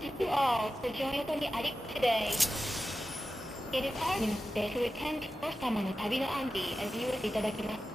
Thank you all for joining us on the Attic today. It is our to attend 様の旅の安否を view していただきます。